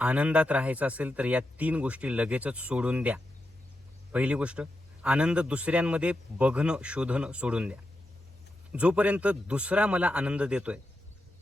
आनंदात राहायचं असेल तर या तीन गोष्टी लगेचच सोडून द्या. पहिली गोष्ट आनंद दुसऱ्यांमध्ये बघणं शोधणं सोडून द्या. जोपर्यंत दुसरा मला आनंद देतोय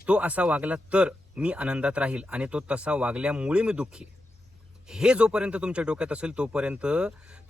तो असा वागला तर मी आनंदात राहील आणि तो तसा वागल्यामुळे मी दुःखी हे जोपर्यंत तुमच्या डोक्यात असेल तोपर्यंत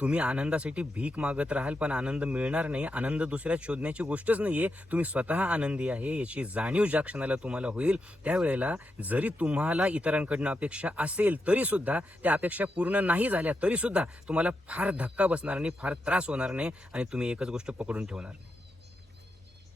तुम्ही आनंदासाठी भीक मागत राहाल पण आनंद मिळणार नाही. आनंद दुसऱ्यात शोधण्याची गोष्टच नाहीये. तुम्ही स्वतः आनंदी आहे याची जाणीव ज्या क्षणाला तुम्हाला होईल त्यावेळेला जरी तुम्हाला इतरांकडनं अपेक्षा असेल तरी सुद्धा त्या अपेक्षा पूर्ण नाही झाल्या तरी सुद्धा तुम्हाला फार धक्का बसणार नाही फार त्रास होणार नाही आणि तुम्ही एकच गोष्ट पकडून ठेवणार नाही.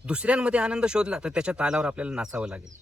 दुसऱ्यांमध्ये आनंद शोधला तर त्याच्या तालावर आपल्याला नाचावं लागेल.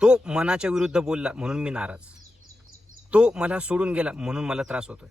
तो मनाच्या विरुद्ध बोलला म्हणून मी नाराज. तो मला सोडून गेला म्हणून मला त्रास होतोय.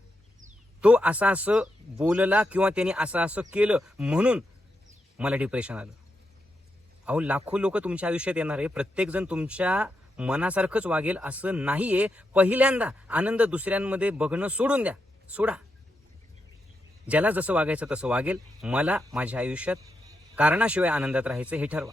तो असा असं बोलला किंवा त्याने असं असं केलं म्हणून मला डिप्रेशन आलं. अहो लाखो लोक तुमच्या आयुष्यात येणार आहे. प्रत्येक जण तुमच्या मनासारखंच वागेल असं नाहीये. पहिल्यांदा आनंद दुसऱ्यांमध्ये बघणं सोडून द्या. सोडा. ज्याला जसं वागायचं तसं वागेल. मला माझ्या आयुष्यात कारणाशिवाय आनंदात राहायचं हे ठरवा.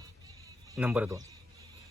नंबर दोन.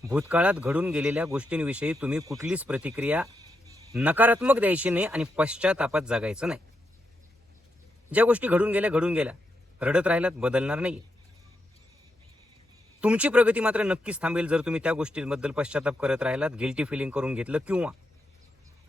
भूतकाळात घडून गेलेल्या गोष्टींविषयी तुम्ही कुठलीच प्रतिक्रिया नकारात्मक द्यायची नाही आणि पश्चातापात जगायचं नाही. ज्या गोष्टी घडून गेल्या घडून गेल्या. रडत राहिलात बदलणार नाही तुमची प्रगती मात्र नक्कीच थांबेल जर तुम्ही त्या गोष्टींबद्दल पश्चाताप करत राहिलात गिल्टी फिलिंग करून घेतलं किंवा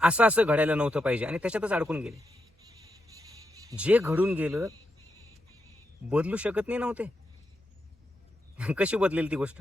असं असं घडायला नव्हतं पाहिजे आणि त्याच्यातच अडकून गेले. जे घडून गेलं बदलू शकत नाही नव्हते. कशी बदलेल ती गोष्ट?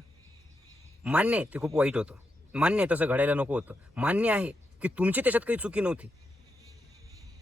मान्य आहे ते खूप वाईट होतं. मान्य आहे तसं घडायला नको होतं. मान्य आहे की तुमची त्याच्यात काही चुकी नव्हती.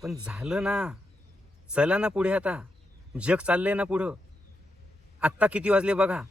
पण झालं ना. चला ना पुढे आता. जग चाललंय ना पुढं. आत्ता किती वाजले बघा.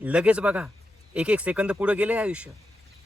लगेच बघा. एक एक सेकंद पुढं गेले आयुष्य.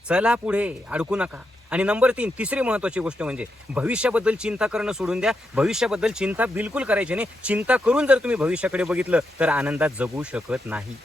चला पुढे. अडकू नका. आणि नंबर तीन तिसरी महत्वाची गोष्ट म्हणजे भविष्याबद्दल चिंता करणं सोडून द्या. भविष्याबद्दल चिंता बिलकुल करायची नाही. चिंता करून जर तुम्ही भविष्याकडे बघितलं तर आनंदात जगू शकत नाही.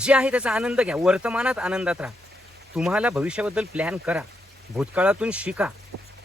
जे आहे त्याचा आनंद घ्या. वर्तमानात आनंदात राहा. तुम्हाला भविष्याबद्दल प्लॅन करा. भूतकाळातून शिका.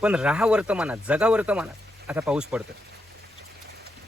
पण राहा वर्तमानात. जगा वर्तमानात. आता पाऊस पडतो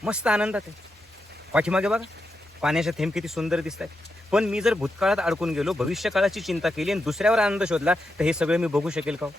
मस्त आनंदात आहे. पाठीमागे बघा. पाण्याचे थेंब किती सुंदर दिसत आहेत पण मी जर भूतकाळात अडकून गेलो भविष्यकाळाची चिंता केली आणि दुसऱ्यावर आनंद शोधला तर हे सगळं मी बघू शकेल का हो?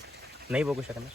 नाही बघू शकणार.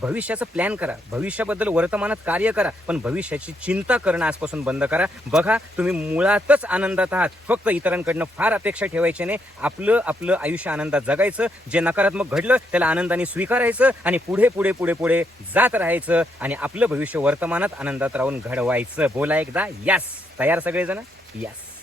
भविष्याचं प्लॅन करा. भविष्याबद्दल वर्तमानात कार्य करा. पण भविष्याची चिंता करणं आजपासून बंद करा. बघा तुम्ही मुळातच आनंदात आहात. फक्त इतरांकडनं फार अपेक्षा ठेवायची नाही. आपलं आपलं आयुष्य आनंदात जगायचं. जे नकारात्मक घडलं त्याला आनंदाने स्वीकारायचं आणि पुढे पुढे पुढे पुढे जात राहायचं आणि आपलं भविष्य वर्तमानात आनंदात राहून घडवायचं. बोला एकदा यस. तयार सगळेजण? यस.